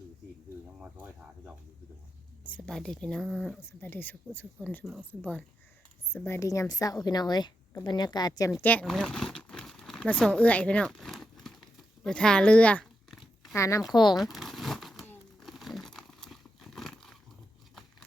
สื่อสีสื่อยังมาซอยถาที่เราอยู่ที่ตรงนั้นสบายดีพี่น้องสบายดีสุขสุขคนสมองสมบอนสบายดียามเช้าพี่น้องเอ้ยกับบรรยากาศแจ่มแจ้งพี่น้องมาส่งเอื้อยพี่น้องอยู่ท่าเรือท่าน้ำโขง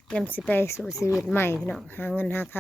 เตรียมสิไปสู่ชีวิตใหม่พี่น้องหาเงินหาค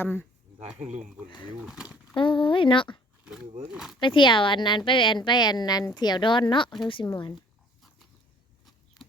ท้ายลุมบนวิวำเอ้ยเนาะลงมือเบิ้งไปเที่ยวอันนั้นไปอันไปอันนั้นเที่ยวดอนเนาะทุกสิมวน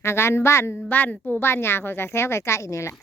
หากอันบ้านบ้านปูบ้านยาคอยกับแถวใกล้ๆนี่แหละ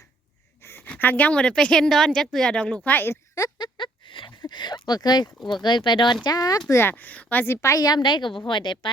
หากยังไม่ได้ไปเห็นดอนจักเตือดอกลูกไผ่บ่เคยบ่เคยไปดอนจักเตือว่าสิไปย้ำได้ก็บ่พอยได้ไป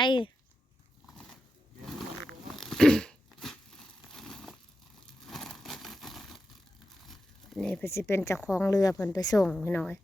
นี่เพิ่นสิเป็นเจ้าของเรือเพิ่นไปส่งพี่น้อย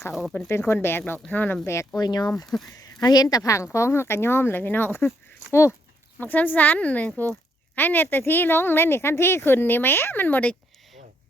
เขาก็เป็นเป็นคนแบกดอกเฮานำแบกโอ้ยยอมเขาเห็นแต่ผังของเขาก็ยอมเลยพี่น้องโอ้ มักสั้นๆหนึ่งครูให้เนตแต่ที่ลงเล่นนี่ขั้นที่ขึ้นนี่แหม้มันบ่ได้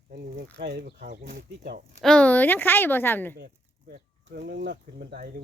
อันนี้ยังไข่ไปข่าวคุณมีที่เจ้า เออ ยังไข่บ่ซ้ำนี่แบกเครื่องนั่งนักขึ้นบันไดดู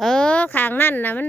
เออข้างนั่นนะมัน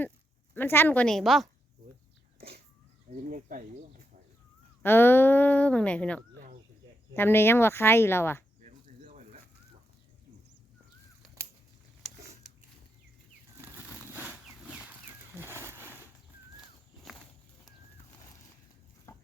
มันสั้นกว่านี่บ่อันนี้ยังไก่อยู่เออบางไหนพี่น้องย่างขึ้นแยกทำนี่ยังว่าไข่เราอะ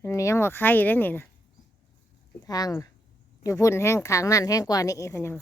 อันนี้ยังว่าไข่ได้นี่นะทางนะอยู่พุ่นแห้งขางนั่นแห้งกว่านี้อีกเพิ่นยัง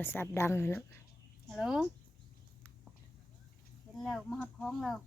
รศัพท์ดังเนาะฮัลโหลเห็นแล้วมาหัดคล้องแล้ว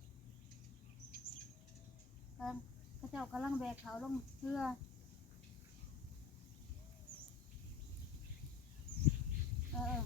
กำลังเขาเจ้ากำลังแบกเขาลงเรือเออเออ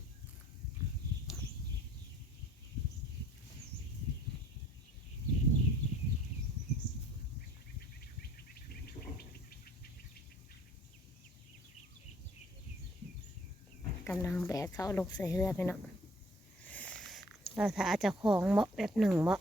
กำลังแบกเขาลงใส่เรือไปเนาะเราถ้าเจะของเหมาะแบบหนึ่งเหมาะ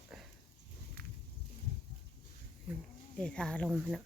เดี๋ยวทาลงเนาะ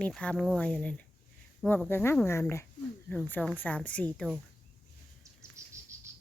มีพามงัวอยู่นั่นน่ะงัวมันก็งามงามๆเลยหนึ่งสองสามสี่ตัว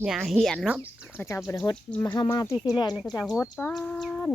หญ้าเหียนเนาะเขาจ้าไปหดมาเข้ามาปีที่แล้วนี่เขาจ้าหดป้า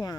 หญ้า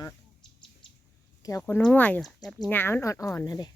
เกี่ยวคนนัวอยู่แบบหญ้ามันอ่อนๆนะเด็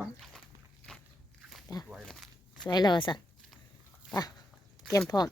สวยเลย สวยเลยสันไปเตรียมพร้อม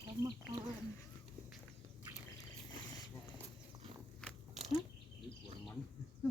เขามาเอาเอิญนี่ปวดมัน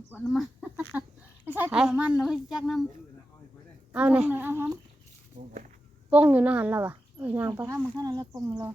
กวนมันไม่ใช่ตัวมันเนาะจักน้ำเอาเนี่ยเอาหอมป้งอยู่นานแล้วอะเอ้ยยางไปถ้ามันขนาดแล้วปรุงเล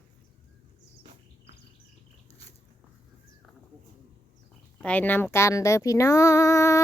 ไปนำกันเด้อพี่น้อ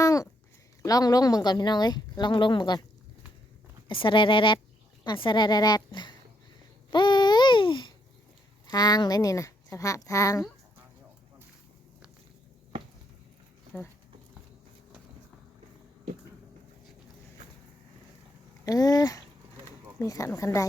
งลองลงมึงก่อนพี่น้องเอ้ยลองลงมึงก่อนอัสรเรเรดอัสรเรเรดเป้ยทางเลยนี่นะสภาพทางเออมีขันคันใด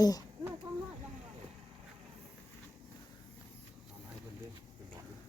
ทำให้เพิ่นเล่นเป็นบอลลูน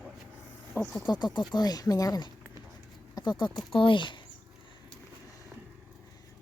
โอ้โกโกโกโกโกยมันยังอันนี้โกโกโกโกย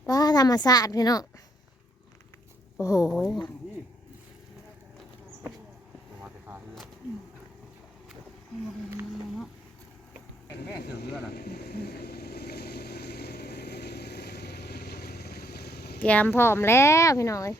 ว้าธรรมศาสตร์พี่น้องโอ้โหแต่ขาเรือแม่เสือเรือนะเตรียมพร้อมแล้วพี่น้องเอ้ย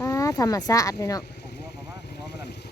ว้าธรรมศาสตร์พี่น้อง เอาหัวเข้ามาหัวมันนั่น ธร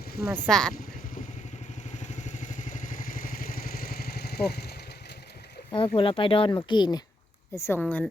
ร มาสตร์โอ้เออผู้เราไปดอนเมื่อกี้เนี่ยไปส่งเงิน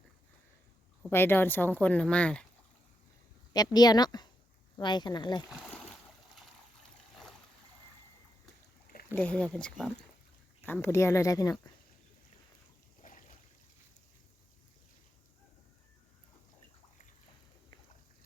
ผู้ไปดอนสองคนมาแป๊บเดียวเนาะไวขนาดเลย เดี๋ยวเรือเป็นสความทำผู้เดียวเลยได้พี่น้อง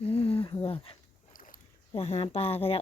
อืมเรือเรือหาปลาก็จะ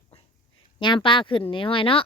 ยามปลาขึ้นนี่ห้อยเนาะ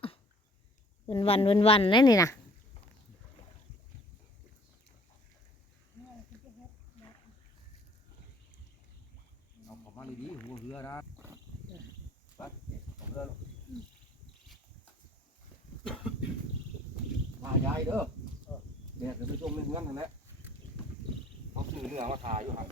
วันวันวันวันๆเลยนี่นะเอาเของมาดีๆหัวเรือนะไปเอาเรือลงมายายเด้อเนี่ยจะไปชมในเมืองนั่นแหละเอาซื้อเรือมาถ่ายอยู่ครับ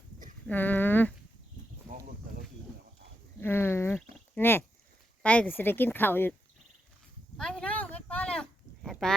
อืมมองรถแต่เราซื้อเรือมาถ่ายอืมแน่ไป ก็สิได้กินข้าวอยู่ไปพี่น้องไปป้าแล้วให้ป้า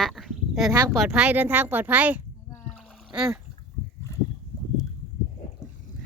เดินทางปลอดภัยเดินทางปลอดภัยบ๊ายบายอะ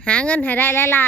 หาเงินให้ได้หลายอ่า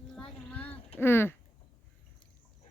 มันร้ายจังมากๆอืม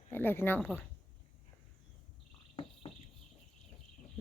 ไปเลยพี่น้องพอ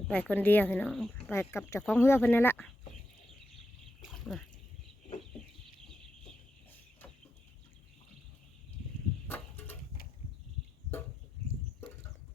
ไปคนเดียวพี่น้องไปกับเจ้าของเรือเพิ่นนั่นละอะ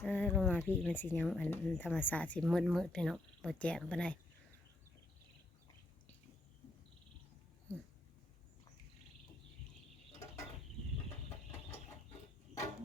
เออลงมาพี่มัน สิยังอันธรรมศาสตร์สิมืดมืดๆพี่น้องบ่แจ้งปานใด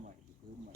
ใหม่ซื้อใหม่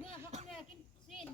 เนี่ยพักกันเลยกินสิ้น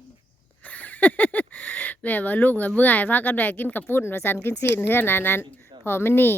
แม่ว่าลุงกับเมื่อยพากันแบกกินกระปุ่นว่าสันกินซีนเพื่อนอันนั้น พอไม่นี่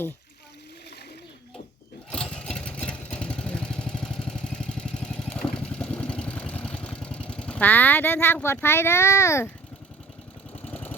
ไปเดินทางปลอดภัยเด้อ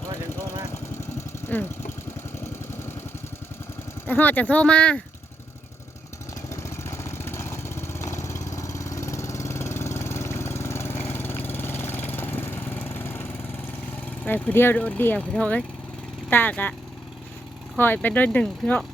ว่าจังโทรมาอืมแต่หอดจังโทรมา คนเดียวโดดเดียวพี่น้องเอ้ยตากะคอยไปโดยหนึ่งพี่น้อง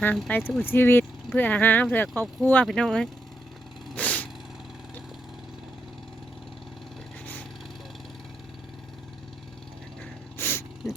หาไปสู่ชีวิตเพื่อหาเพื่อครอบครัวพี่น้องเอ้ย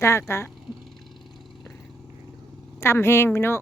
ตากะจำแหงพี่น้อง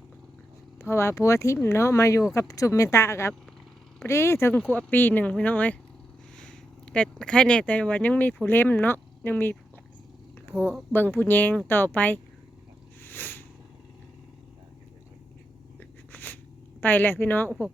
เพราะว่าพัวทิมเนาะมาอยู่กับจุมเมตากับพอดีถึงขวบปีหนึ่งพี่น้องเอ้ย แต่ใครแน่แต่ว่ายังมีผู้เล่มเนาะยังมีผู้เบิ่งผู้แยงต่อไป ไปแหละพี่น้องพวก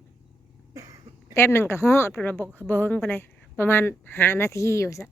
แต้มหนึ่งกับฮอระบบเบิ่งไปเลยประมาณหานาทีอยู่สัก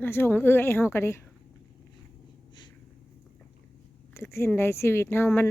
มาส่งเอื้อยเฮาก็ดิทุกสิ่งใดชีวิตเฮามัน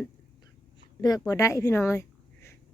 เลือกบ่ได้พี่น้องเอ้ย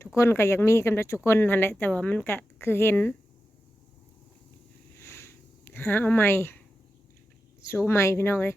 ทุกคนก็ยากมีกันทุกคนนั่นแหละแต่ว่ามันก็คือเห็น หาเอาใหม่สู้ใหม่พี่น้องเอ้ย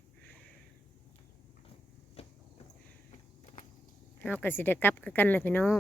เราก็สิได้กลับกันเลยพี่น้อง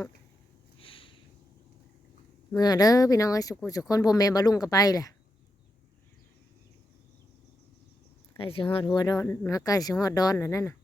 เมื่อเด้อพี่น้องเอ้ยสุขุสุขคนพ่อแม่บาลุงก็ไปแหละใกล้สิฮอดหัวดอนนะใกล้สิฮอดดอนนั่นน่ะ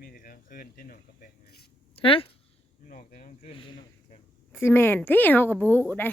มีแต่กลาง คืนที่หนองกระแปงไงฮะหนองแต่กลางคืนที่หนองกระแปงซีเมนที่เขากับบูได้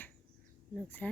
ลูกใช่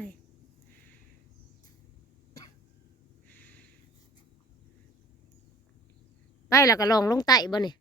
ไปแล้วก็ลองลงไต่บ่นี่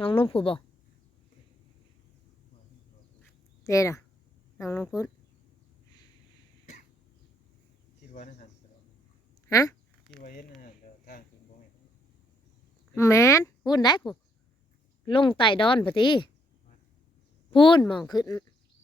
ลองลงผู้บ่เจ๊น่ะลองลงพุ้นคิดว่านั่นหันไปแล้วฮะคิดว่าเห็นอาหารแล้วทางคืนบ่ให้แมนพูนได้ผู้ ลงไต่ดอนพอดีพูนมองขึ้น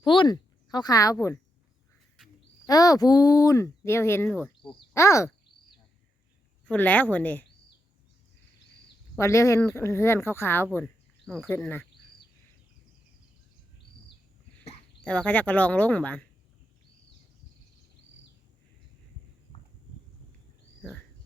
พูนขาวขาวๆพูนเออ พูนเดียวเห็นพูนเออพูนแล้วพูนนี่วันเดียวเห็นเพื่อนขาวขาวๆพูนมองขึ้นนะแต่ว่าเขาจะกระลองลงบ้าน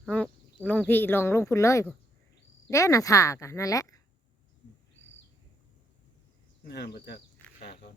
ลงลงพี่ลองลงพูนเลยพูนเด้น่ะถากอะนั่นแหละ อาหามาจากขาเขา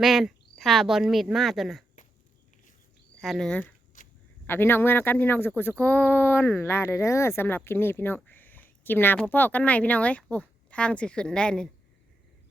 แมนทาบอลมีดมาตัวน่ะทาเนื้ออะพี่น้องเมื่อแล้วกันพี่น้องสุกุสุกคนลาเด้อเด้อสำหรับคลิปนี้พี่น้องคลิปหน้าพบพ่อกันใหม่พี่น้องเอ้ยโอ้ทางสิขึ้นได้นี่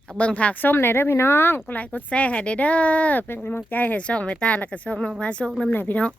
เอาเบิ่งผักส้มหน่อยเด้อพี่น้องกดไลค์กดแชร์ให้เด้อเด้อเป็นกำลังใจให้ช่องเมตาแล้วก็ช่องน้องพาโชคน้ำไหนพี่น้อง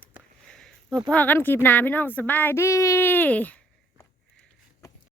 พบพ่อกันคลิปหน้าพี่น้องสบายดี